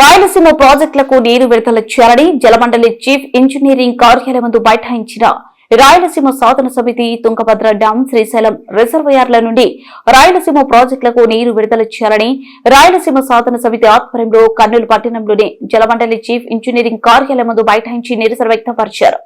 రాయలసీమ ప్రాజెక్టులకు నీరు విడుదల చేయాలని జలమండలి చీఫ్ ఇంజనీరింగ్ కార్యాలయం ముందు బైఠాయించిన రాయలసీమ సాధన సమితి తుంగభద్ర డ్యాం శ్రీశైలం రిజర్వాయర్ల నుండి రాయలసీమ ప్రాజెక్టులకు నీరు విడుదల చేయాలని రాయలసీమ సాధన సమితి ఆధ్వర్యంలో కర్నూలు పట్టణంలోని జలమండలి చీఫ్ ఇంజనీరింగ్ కార్యాలయం ముందు బైఠాయించి నిరసన వ్యక్తపరిచారు.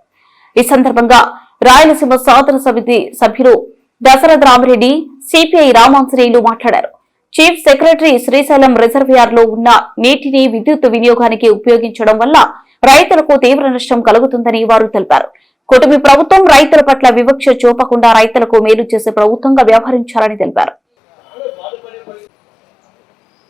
ఈ సందర్భంగా రాయలసీమ సాధన సమితి సభ్యులు దశరథ రామిరెడ్డి సిపిఐ రామాంజనేయులు మాట్లాడారు. చీఫ్ సెక్రటరీ శ్రీశైలం రిజర్వాయర్లో ఉన్న నీటిని విద్యుత్ వినియోగానికి ఉపయోగించడం వల్ల రైతులకు తీవ్ర నష్టం కలుగుతుందని వారు తెలిపారు. కుటుంబ ప్రభుత్వం రైతుల పట్ల వివక్ష చూపకుండా రైతులకు మేలు చేసే ప్రభుత్వంగా వ్యవహరించాలని తెలిపారు.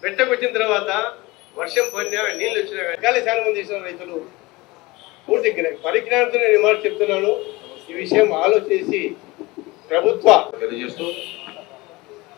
పెట్టకు వచ్చిన తర్వాత వర్షం పడినా నీళ్ళు వచ్చినా కానీ రకాల చాలా మంది చేసిన రైతులు పూర్తి జ్ఞా- పరిజ్ఞానంతో నేను ఈ మాట చెప్తున్నాను. ఈ విషయం ఆలోచించి ప్రభుత్వ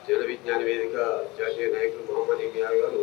జన విజ్ఞాన వేదిక జాతీయ నాయకులు మొహమ్మద్ ఇమియార్ గారు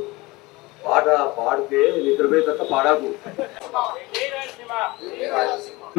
పాట పాడితే నిద్రపోయి తప్ప పాడాకు.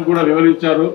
కూడా వివరించారు.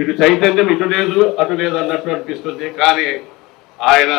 ఇటు చైతన్యం ఇటు లేదు అటు లేదు అన్నట్టు అనిపిస్తుంది. కానీ ఆయన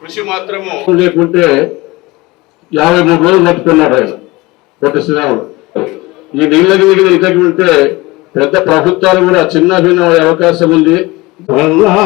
కృషి మాత్రము లేకుంటే యాభై మూడు రోజులు నట్టుకున్నాడు ఆయన పెద్ద శ్రీరాముడు. ఈ నీళ్ళకి దిగిన ఇతకి ఉంటే పెద్ద ప్రభుత్వాలు కూడా చిన్న భిన్న అవకాశం ఉంది. అల్లా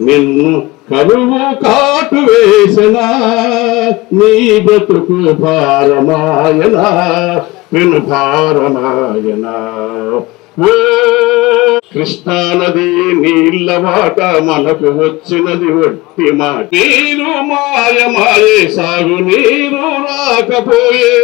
నిన్ను కరువు కాటు వేసిన నీ బ్రతుకు భారమాయనా నిన్ను భారమాయనా. ఓ కృష్ణానది నీళ్ళ వాట మనకు వచ్చినది ఒట్టి మా నీరు మాయమాయే సాగు నీరు రాకపోయే.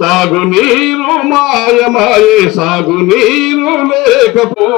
తాగు నీరు మాయమాయే సాగు నీరు లేకపో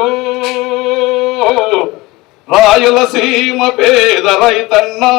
రాయలసీమ పేద రైతన్నా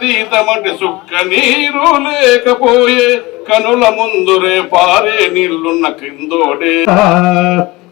రీతమటి సుక్క నీరు లేకపోయే కనుల ముందురే పారే నీళ్ళున్న క్రిందోడే.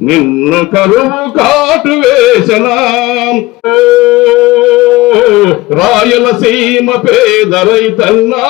నిన్ను కరువు కాటు వేసిన రాయలసీమ పేద రైతన్నా.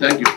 Thank you.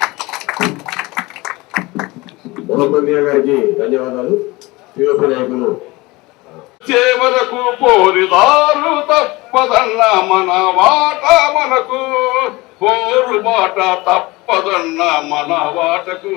గారికి ధన్యవాదాలు. యువక నాయకులు చేవరకు పోరిదారు తప్పదన్న మన వాట మనకు పోరు బాట తప్పదన్న మన వాటకు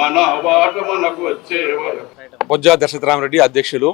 మన వాట మనకు వచ్చేవరకు. బొజ్జా దర్శతరామరెడ్డి అధ్యక్షులు.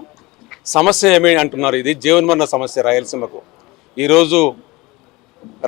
సమస్య ఏమి అంటున్నారు ఇది? జీవన్మరణ సమస్య రాయలసీమకు. ఈరోజు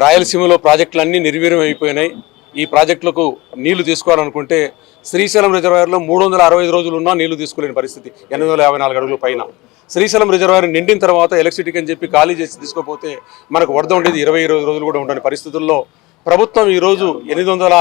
రాయలసీమలో ప్రాజెక్టులన్నీ నిర్వీర్యం అయిపోయినాయి. ఈ ప్రాజెక్టులకు నీళ్ళు తీసుకోవాలనుకుంటే శ్రీశైలం రిజర్వాయర్లో మూడు వందల అరవై ఐదు రోజులు ఉన్నా నీళ్ళు తీసుకోలేని పరిస్థితి. ఎనిమిది వందల యాభై నాలుగు అడుగుల పైన. శ్రీశైలం రిజర్వాయర్ నిండిన తర్వాత ఎలక్ట్రిసిటీకి అని చెప్పి ఖాళీ చేసి తీసుకోపోతే మనకు వరద ఉండేది ఇరవై ఇరవై రోజులు కూడా ఉండని పరిస్థితుల్లో ప్రభుత్వం ఈరోజు ఎనిమిది వందల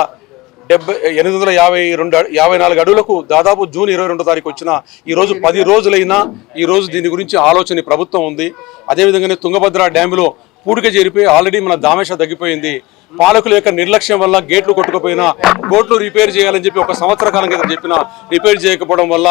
డెబ్బై ఎనిమిది వందల యాభై రెండు యాభై నాలుగు అడుగులకు దాదాపు జూన్ ఇరవై రెండో తారీఖు వచ్చిన ఈ రోజు పది రోజులైనా ఈరోజు దీని గురించి ఆలోచన ప్రభుత్వం ఉంది. అదేవిధంగానే తుంగభద్ర డ్యాములో పూడిక చేరిపోయి ఆల్రెడీ మన దామేష తగ్గిపోయింది. పాలకుల యొక్క నిర్లక్ష్యం వల్ల గేట్లు కొట్టుకుపోయినా కోట్లు రిపేర్ చేయాలని చెప్పి ఒక సంవత్సర కాలం కింద చెప్పిన రిపేర్ చేయకపోవడం వల్ల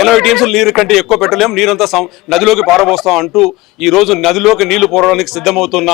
ఎనభై టీమ్స్ నీరు కంటే ఎక్కువ పెట్టలేం నీరంతా నదిలోకి పారబోస్తాం అంటూ ఈ రోజు నదిలోకి నీళ్ళు పోరడానికి సిద్ధమవుతున్న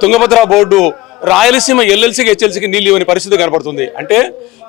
తుంగభద్ర బోర్డు రాయలసీమ ఎల్ఎల్సీకి హెచ్ఎల్సీకి నీళ్ళు ఇవ్వని పరిస్థితి కనబడుతుంది అంటే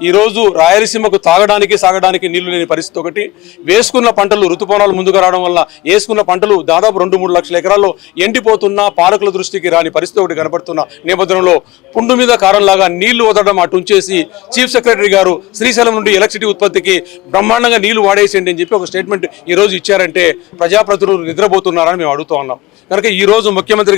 ఈరోజు రాయలసీమకు తాగడానికి సాగడానికి నీళ్ళు లేని పరిస్థితి ఒకటి. వేసుకున్న పంటలు ఋతుపవనాలు ముందుకు రావడం వల్ల వేసుకున్న పంటలు దాదాపు రెండు మూడు లక్షల ఎకరాల్లో ఎండిపోతున్న పాలకుల దృష్టికి రాని పరిస్థితి ఒకటి కనబడుతున్న నేపథ్యంలో పుండు మీద కారంలాగా నీళ్ళు వదలడం అటు ఉంచేసి చీఫ్ సెక్రటరీ గారు శ్రీశైలం నుండి ఎలక్ట్రిసిటీ ఉత్పత్తికి బ్రహ్మాండంగా నీళ్ళు వాడేసేయండి అని చెప్పి ఒక స్టేట్మెంట్ ఈ రోజు ఇచ్చారంటే ప్రజాప్రతినిధులు నిద్రపోతున్నారని మేము అడుగుతూ ఉన్నాం. కనుక ఈ రోజు ముఖ్యమంత్రి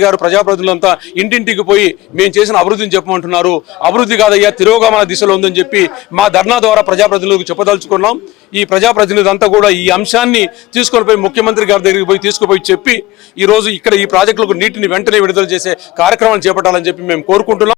గారు ప్రజాప్రతినిధులంతా ఇంటింటికి పోయి మేము చేసిన అభివృద్ధిని చెప్పమంటున్నారు. అభివృద్ధి కాదయ్యా తిరోగమన దిశలో ఉందని చెప్పి మా ధర్నా ద్వారా ప్రజాప్రతినిధులకు చెప్పదలుచుకున్నాం. ఈ ప్రజాప్రతినిధి అంతా కూడా ఈ అంశాన్ని తీసుకొని పోయి ముఖ్యమంత్రి గారి దగ్గరికి పోయి తీసుకుపోయి చెప్పి ఈ రోజు ఇక్కడ ఈ ప్రాజెక్టులకు నీటిని వెంటనే విడుదల చేసే కార్యక్రమాలు చేపట్టాలని చెప్పి మేము కోరుకుంటున్నాం.